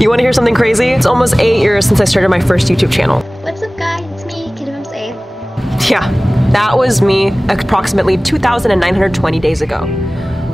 You wanna hear something crazy? It's almost eight years since I started my first YouTube channel. What's up guys, it's me, Kidmums 8. Yeah, that was me approximately 2,920 days ago.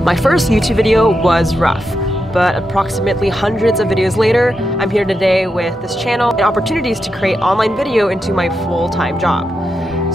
My first YouTube video was rough, but approximately hundreds of videos later, I'm here today with this channel and opportunities to create online video into my full-time job.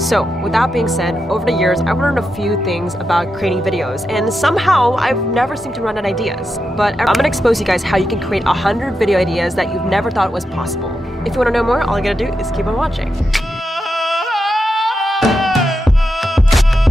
So, with that being said, over the years, I've learned a few things about creating videos, and somehow I've never seemed to run out of ideas. But I'm gonna expose you guys how you can create 100 video ideas that you've never thought was possible. If you wanna know more, all you gotta do is keep on watching.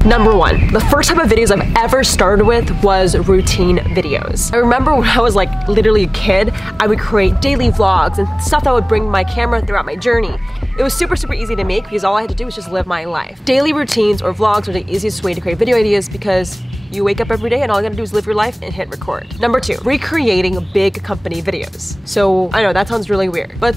Number one, the first type of videos I've ever started with was routine videos. I remember when I was like literally a kid, I would create daily vlogs and stuff that would bring my camera throughout my journey. It was super, super easy to make because all I had to do was just live my life. Daily routines or vlogs are the easiest way to create video ideas because you wake up every day and all you gotta do is live your life and hit record. Number two, recreating big company videos. So I know that sounds really weird, but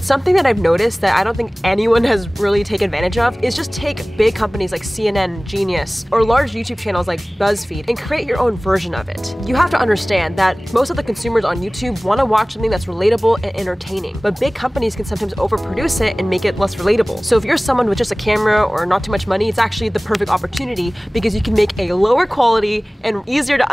something that I've noticed that I don't think anyone has really taken advantage of is just take big companies like CNN, Genius, or large YouTube channels like BuzzFeed and create your own version of it. You have to understand that most of the consumers on YouTube wanna watch something that's relatable and entertaining, but big companies can sometimes overproduce it and make it less relatable. So if you're someone with just a camera or not too much money, it's actually the perfect opportunity because you can make a lower quality and easier to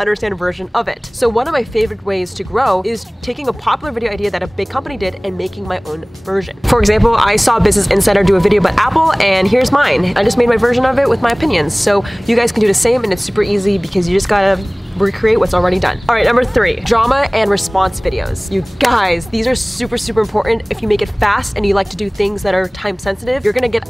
understand version of it. So one of my favorite ways to grow is taking a popular video idea that a big company did and making my own version. For example, I saw Business Insider do a video about Apple and here's mine. I just made my version of it with my opinions. So you guys can do the same and it's super easy because you just gotta recreate what's already done. All right, number three, drama and response videos. You guys, these are super, super important. If you make it fast and you like to do things that are time sensitive, you're gonna get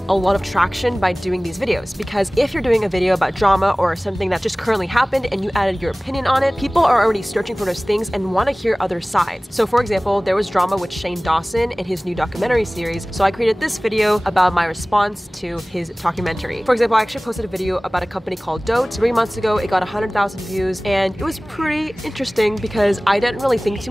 a lot of traction by doing these videos. Because if you're doing a video about drama or something that just currently happened and you added your opinion on it, people are already searching for those things and wanna hear other sides. So for example, there was drama with Shane Dawson in his new documentary series. So I created this video about my response to his documentary. For example, I actually posted a video about a company called Dote. Three months ago, it got 100,000 views and it was pretty interesting because I didn't really think too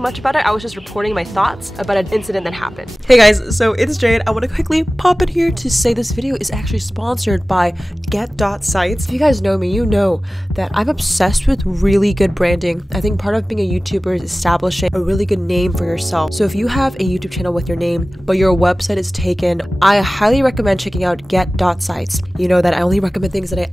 much about it. I was just reporting my thoughts about an incident that happened. Hey guys, so it's Jade. I want to quickly pop in here to say this video is actually sponsored by Get.Sites. If you guys know me, you know that I'm obsessed with really good branding. I think part of being a YouTuber is establishing a really good name for yourself. So if you have a YouTube channel with your name, but your website is taken, I highly recommend checking out Get.Sites. You know that I only recommend things that I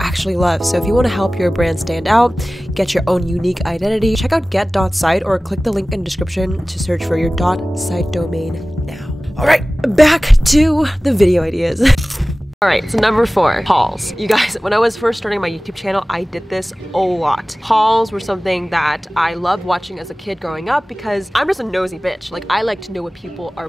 actually love. So if you want to help your brand stand out, get your own unique identity, check out get.site or click the link in description to search for your .site domain now. All right, back to the video ideas. All right, so number four, hauls. You guys, when I was first starting my YouTube channel, I did this a lot. Hauls were something that I loved watching as a kid growing up because I'm just a nosy bitch. Like, I like to know what people are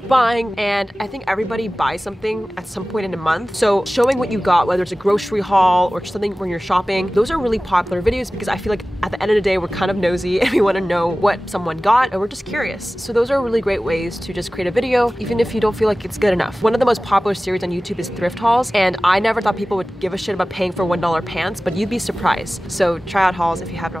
buying, and I think everybody buys something at some point in a month. So showing what you got, whether it's a grocery haul or something when you're shopping, those are really popular videos because I feel like at the end of the day, we're kind of nosy and we want to know what someone got, and we're just curious. So those are really great ways to just create a video, even if you don't feel like it's good enough. One of the most popular series on YouTube is thrift hauls, and I never thought people would give a shit about paying for $1 pants, but you'd be surprised. So try out hauls if you haven't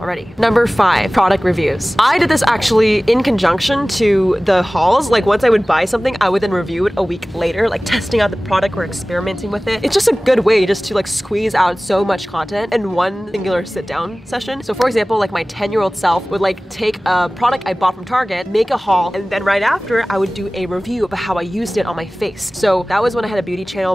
already. Number five, product reviews. I did this actually in conjunction to the hauls. Like once I would buy something, I would then review it a week later, like testing out the product or experimenting with it. It's just a good way just to like squeeze out so much content in one singular sit down session. So for example, like my 10 year old self would like take a product I bought from Target, make a haul, and then right after I would do a review about how I used it on my face. So that was when I had a beauty channel,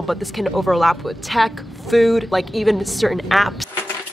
but this can overlap with tech, food, like even certain apps.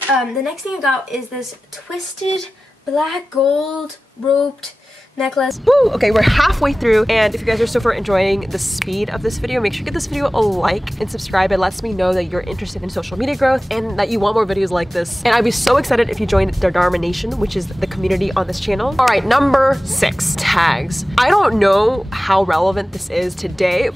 Um, the next thing I got is this twisted black gold roped necklace. Woo! Okay, we're halfway through, and if you guys are so far enjoying the speed of this video, make sure you give this video a like and subscribe. It lets me know that you're interested in social media growth and that you want more videos like this. And I'd be so excited if you joined the DarmaNation, which is the community on this channel. All right, number six, tags. I don't know how relevant this is today,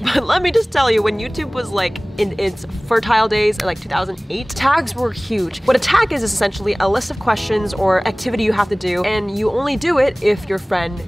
but let me just tell you, when YouTube was like in its fertile days, like 2008, tags were huge. What a tag is is essentially a list of questions or activity you have to do, and you only do it if your friend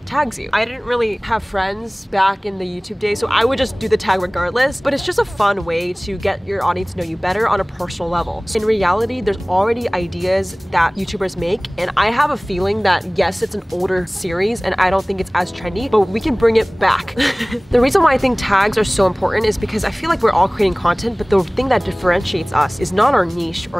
tags you. I didn't really have friends back in the YouTube days, so I would just do the tag regardless, but it's just a fun way to get your audience to know you better on a personal level. In reality, there's already ideas that YouTubers make, and I have a feeling that yes, it's an older series, and I don't think it's as trendy, but we can bring it back. the reason why I think tags are so important is because I feel like we're all creating content, but the thing that differentiates us is not our niche or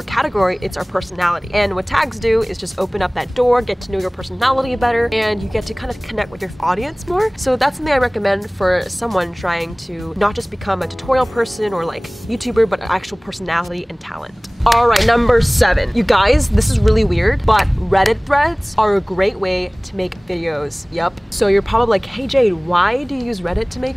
category, it's our personality. And what tags do is just open up that door, get to know your personality better, and you get to kind of connect connect with your audience more. So that's something I recommend for someone trying to not just become a tutorial person or like YouTuber, but an actual personality and talent. All right, number seven. You guys, this is really weird, but Reddit threads are a great way to make videos. Yep. So you're probably like, hey Jade, why do you use Reddit to make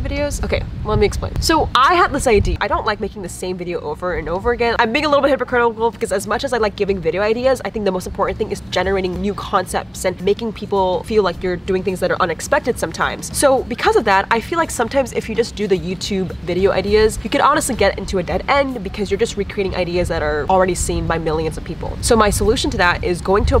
videos? Okay, let me explain. So I had this idea. I don't like making the same video over and over again. I'm being a little bit hypocritical because as much as I like giving video ideas, I think the most important thing is generating new concepts and making people feel like you're doing things that are unexpected sometimes. So because of that, I feel like sometimes if you just do the YouTube video ideas, you could honestly get into a dead end because you're just recreating ideas that are already seen by millions of people. So my solution to that is going to a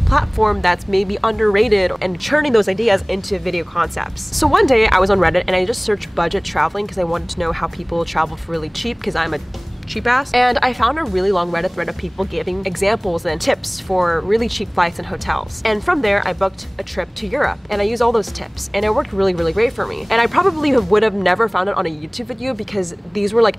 platform that's maybe underrated and churning those ideas into video concepts. So one day I was on Reddit and I just searched budget traveling because I wanted to know how people travel for really cheap because I'm a cheap ass. And I found a really long Reddit thread of people giving examples and tips for really cheap flights and hotels. And from there, I booked a trip to Europe and I used all those tips and it worked really, really great for me. And I probably would have never found it on a YouTube video because these were like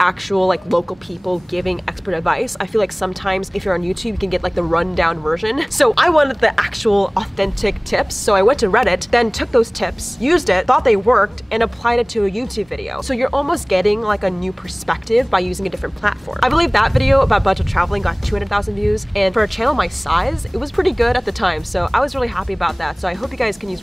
actual like local people giving expert advice. I feel like sometimes if you're on YouTube, you can get like the rundown version. So I wanted the actual authentic tips. So I went to Reddit, then took those tips, used it, thought they worked, and applied it to a YouTube video. So you're almost getting like a new perspective by using a different platform platform. I believe that video about budget traveling got 200,000 views and for a channel my size, it was pretty good at the time. So I was really happy about that. So I hope you guys can use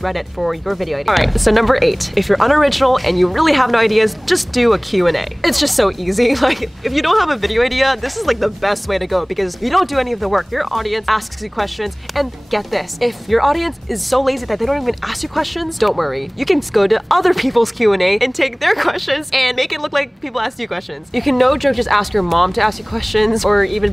Reddit for your video ideas. All right, so number eight, if you're unoriginal and you really have no ideas, just do a Q&A. It's just so easy. Like if you don't have a video idea, this is like the best way to go because you don't do any of the work. Your audience asks you questions and get this, if your audience is so lazy that they don't even ask you questions, don't worry. You can go to other people's Q&A and take their questions and make it look like people ask you questions. You can no joke just ask your mom to ask you questions, or even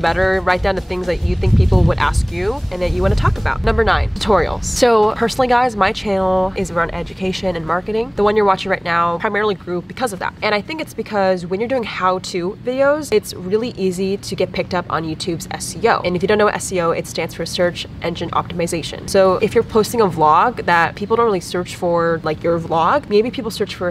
better, write down the things that you think people would ask you and that you want to talk about. Number nine, tutorials. So personally guys, my channel is around education and marketing. The one you're watching right now primarily grew because of that. And I think it's because when you're doing how-to videos, it's really easy to get picked up on YouTube's SEO. And if you don't know what SEO, it stands for search engine optimization. So if you're posting a vlog that people don't really search for like your vlog, maybe people search for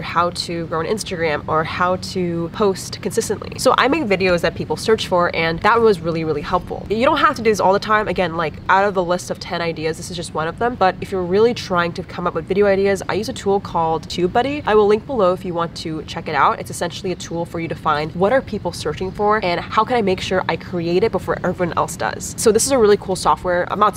how to grow an Instagram or how to post consistently. So I make videos that people search for and that was really, really helpful. You don't have to do this all the time. Again, like out of the list of 10 ideas, this is just one of them. But if you're really trying to come up with video ideas, I use a tool called TubeBuddy. I will link below if you want to check it out. It's essentially a tool for you to find what are people searching for and how can I make sure I create it before everyone else does. So this is a really cool software. I'm not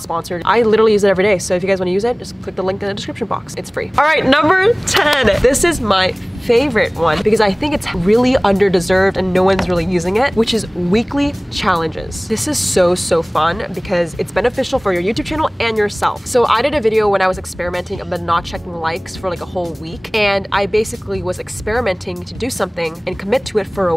sponsored. I literally use it every day. So if you guys want to use it, just click the link in the description box. It's free. All right, number 10. This is my favorite one because I think it's really underdeserved and no one's really using it, which is weekly challenges. This is so, so fun because it's beneficial for your YouTube channel and yourself. So I did a video when I was experimenting about not checking likes for like a whole week. And I basically was experimenting to do something and commit to it for a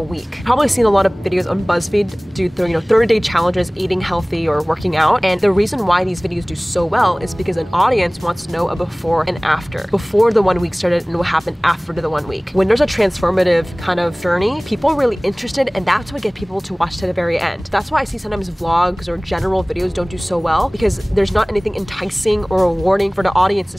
week. Probably seen a lot of videos on BuzzFeed do you know 30 day challenges, eating healthy or working out. And the reason why these videos do so well is because an audience wants to know a before and after. Before the one week started and what happened after the one week. When there's a transformative kind of journey, people are really interested and that's what get people to watch to the very end. That's why I see sometimes vlogs or general videos don't do so well because there's not anything enticing or rewarding for the audience to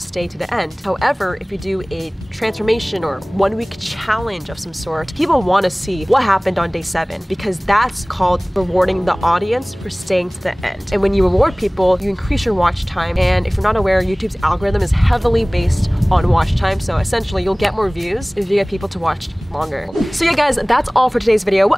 stay to the end. However, if you do a transformation or one week challenge of some sort, people want to see what happened on day seven because that's called rewarding the audience for staying to the end. And when you reward people, you increase your watch time. And if you're not aware, YouTube's algorithm is heavily based on watch time. So essentially you'll get more views if you get people to watch longer. So yeah guys, that's all for today's video.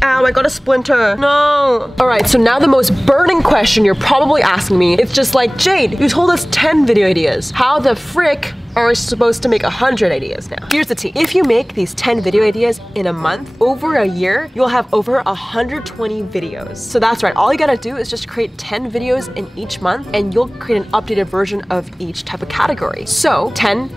Ow, I got a splinter. No. All right, so now the most burning question you're probably asking me, it's just like, Jade, you told us 10 video ideas. How the frick are supposed to make 100 ideas now. Here's the tea. If you make these 10 video ideas in a month, over a year, you'll have over 120 videos. So that's right. All you gotta do is just create 10 videos in each month and you'll create an updated version of each type of category. So 10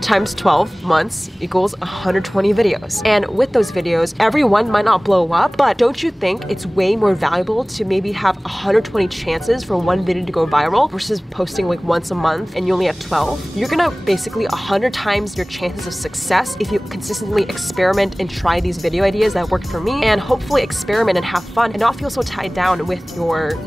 times 12 months equals 120 videos. And with those videos, every one might not blow up, but don't you think it's way more valuable to maybe have 120 chances for one video to go viral versus posting like once a month and you only have 12? You're gonna basically 100 times your chances of success if you consistently experiment and try these video ideas that worked for me and hopefully experiment and have fun and not feel so tied down with your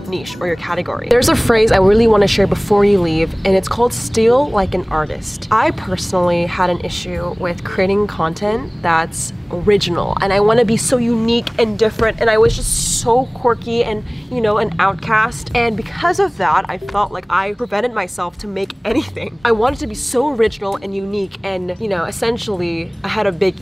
niche or your category. There's a phrase I really want to share before you leave and it's called steal like an artist. I personally had an issue with creating content that's original and I want to be so unique and different and I was just so quirky and you know an outcast and because of that I felt like I prevented myself to make anything. I wanted to be so original and unique and you know essentially I had a big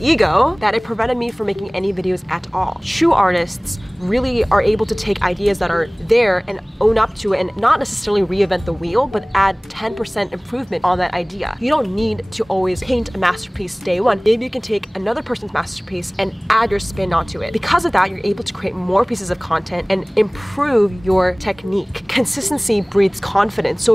ego that it prevented me from making any videos at all. True artists really are able to take ideas that are there and own up to it and not necessarily reinvent the wheel but add 10% improvement on that idea. You don't need to always paint a masterpiece day one. Maybe you can take another person's masterpiece and add your spin onto it. Because of that, you're able to create more pieces of content and improve your technique. Consistency breeds confidence. So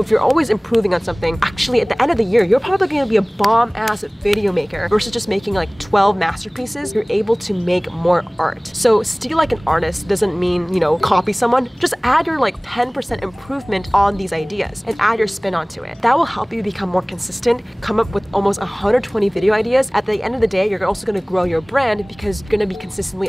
if you're always improving on something, actually at the end of the year, you're probably gonna be a bomb ass video maker versus just making like 12 masterpieces. You're able to make more art. So steal like an artist doesn't mean, you know, copy someone. Just add your like 10% improvement on these ideas and add your spin onto it. That will help you become more consistent, come up with almost 120 video ideas. At the end of the day, you're also gonna grow your brand because you're gonna be consistently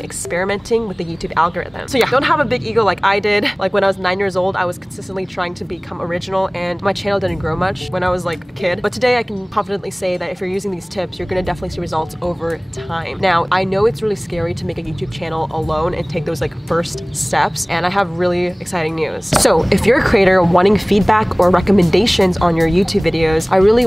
experimenting with the YouTube algorithm. So yeah, don't have a big ego like I did. Like when I was nine years old, I was consistently trying to become original and my channel didn't grow much when I was like a kid. But today I can confidently say that if you're using these tips, you're gonna definitely see results over time. Now, I know it's really scary to make a YouTube channel alone and take those like first steps, and I have really exciting news. So if you're a creator wanting feedback or recommendations on your YouTube videos, I really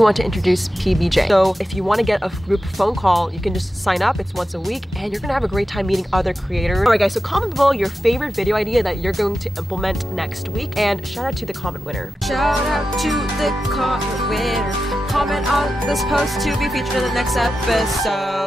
want to introduce PBJ. So if you want to get a group phone call, you can just sign up. It's once a week and you're gonna have a great time meeting other creators. All right guys, so comment below your favorite video idea that you're going to implement next week and shout out to the comment winner. Shout out to the comment winner. Comment on this post to be featured in the next episode.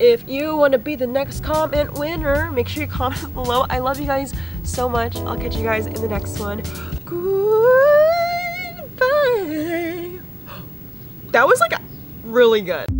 If you want to be the next comment winner, make sure you comment below. I love you guys so much. I'll catch you guys in the next one. Goodbye. That was like really good.